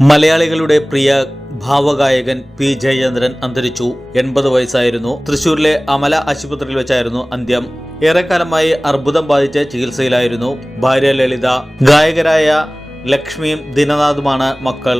മലയാളികളുടെ പ്രിയ ഭാവഗായകൻ പി ജയചന്ദ്രൻ അന്തരിച്ചു. എൺപത് വയസ്സായിരുന്നു. തൃശൂരിലെ അമല ആശുപത്രിയിൽ വെച്ചായിരുന്നു അന്ത്യം. ഏറെക്കാലമായി അർബുദം ബാധിച്ച് ചികിത്സയിലായിരുന്നു. ഭാര്യ ലളിത ഗായകരായ ലക്ഷ്മിയും ദിനനാഥുമാണ് മക്കൾ.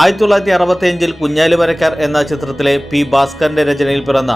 ആയിരത്തി തൊള്ളായിരത്തി അറുപത്തിയഞ്ചിൽ കുഞ്ഞാലി വരക്കാർ എന്ന ചിത്രത്തിലെ പി ഭാസ്കറിന്റെ രചനയിൽ പിറന്ന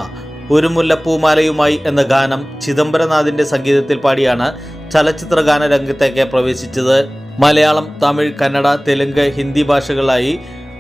ഒരു മുല്ലപ്പൂമാലയുമായി എന്ന ഗാനം ചിദംബരനാഥിന്റെ സംഗീതത്തിൽ പാടിയാണ് ചലച്ചിത്ര ഗാന രംഗത്തേക്ക് പ്രവേശിച്ചത്. മലയാളം തമിഴ് കന്നഡ തെലുങ്ക് ഹിന്ദി ഭാഷകളായി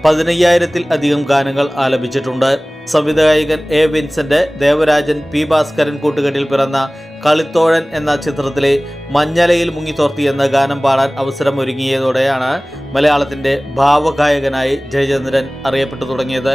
പതിനയ്യായിരത്തിൽ അധികം ഗാനങ്ങൾ ആലപിച്ചിട്ടുണ്ട്. സംവിധായകൻ A Vincent Devarajan P Bhaskaran കൂട്ടുകെട്ടിൽ പിറന്ന കളിത്തോഴൻ എന്ന ചിത്രത്തിലെ മഞ്ഞലയിൽ മുങ്ങിത്തോർത്തി എന്ന ഗാനം പാടാൻ അവസരമൊരുങ്ങിയതോടെയാണ് മലയാളത്തിന്റെ ഭാവഗായകനായി ജയചന്ദ്രൻ അറിയപ്പെട്ടു തുടങ്ങിയത്.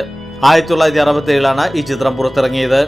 ആയിരത്തി തൊള്ളായിരത്തി അറുപത്തി ഏഴിലാണ് ഈ ചിത്രം പുറത്തിറങ്ങിയത്.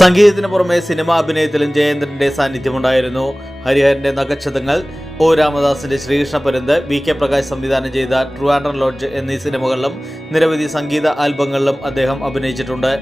സംഗീതത്തിന് പുറമെ സിനിമാ അഭിനയത്തിലും ജയേന്ദ്രന്റെ സാന്നിധ്യമുണ്ടായിരുന്നു. ഹരിഹരന്റെ നഗക്ഷതങ്ങൾ ഒ. രാമദാസിന്റെ ശ്രീകൃഷ്ണ പരുന്ത് വി. കെ. പ്രകാശ് സംവിധാനം ചെയ്ത ട്രിവാൻഡ്രം ലോഡ്ജ് എന്നീ സിനിമകളിലും നിരവധി സംഗീത ആൽബങ്ങളിലും അദ്ദേഹം അഭിനയിച്ചിട്ടുണ്ട്.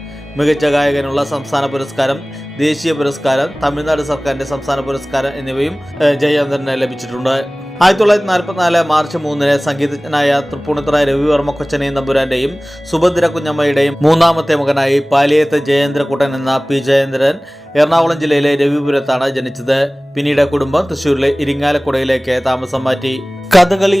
മികച്ച ഗായകനുള്ള സംസ്ഥാന പുരസ്കാരം ദേശീയ പുരസ്കാരം തമിഴ്നാട് സർക്കാരിന്റെ സംസ്ഥാന പുരസ്കാരം എന്നിവയും ജയേന്ദ്രന് ലഭിച്ചിട്ടുണ്ട്. ആയിരത്തി തൊള്ളായിരത്തി നാൽപ്പത്തിനാല് മാർച്ച് മൂന്നിന് സംഗീതജ്ഞനായ തൃപ്പൂണിത്തുറ രവിവർമ്മ കൊച്ചനെയും തമ്പുരാന്റെയും സുഭദ്ര കുഞ്ഞമ്മയുടെയും മൂന്നാമത്തെ മകനായി പാലിയത്ത് ജയേന്ദ്രകുട്ടൻ എന്ന പി ജയേന്ദ്രൻ എറണാകുളം ജില്ലയിലെ രവിപുരത്താണ് ജനിച്ചത്. പിന്നീട് കുടുംബം തൃശൂരിലെ ഇരിങ്ങാലക്കുടയിലേക്ക് താമസം മാറ്റി. കഥകളി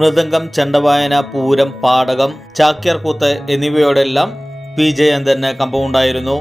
മൃദംഗം ചെണ്ടവായന പൂരം പാടകം ചാക്യാർകൂത്ത് എന്നിവയോടെല്ലാം പി ജയേന്ദ്രന് കമ്പമുണ്ടായിരുന്നു.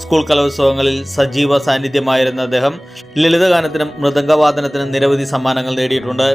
സ്കൂൾ കലോത്സവങ്ങളിൽ സജീവ സാന്നിധ്യമായിരുന്ന അദ്ദേഹം ലളിതഗാനത്തിനും മൃദംഗവാദനത്തിനും നിരവധി സമ്മാനങ്ങൾ നേടിയിട്ടുണ്ട്.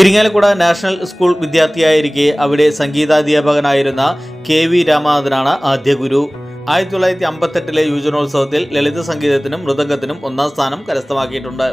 ഇരിങ്ങാലക്കുട നാഷണൽ സ്കൂൾ വിദ്യാർത്ഥിയായിരിക്കെ അവിടെ സംഗീതാധ്യാപകനായിരുന്ന കെ വി രാമനാഥനാണ് ആദ്യ ഗുരു. ആയിരത്തി തൊള്ളായിരത്തി അമ്പത്തെട്ടിലെ യുവജനോത്സവത്തിൽ ലളിത സംഗീതത്തിനും മൃദംഗത്തിനും ഒന്നാം സ്ഥാനം കരസ്ഥമാക്കിയിട്ടുണ്ട്.